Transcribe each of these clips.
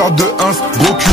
paire de 1, gros cul,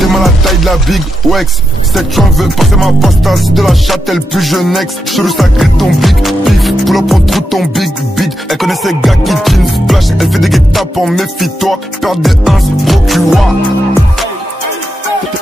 T'es mal à la taille de la big Wex. Cette chouin veut passer ma pasta, c'est de la châtelle plus jeunesse. Chelou sacré ton big pif, pull up on trou ton big big. Elle connaît ces gars qui jeans splash, elle fait des guet-tapes en méfie-toi. Paire de 1, gros cul,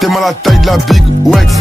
T'es mal à la taille de la big Wex.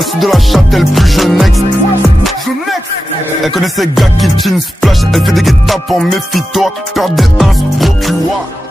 C'est de la châtelle plus jeunesse. Elle connaît ces gars qui jeans splash, elle fait des guet-tapes méfie-toi. Paire de 1, gros cul,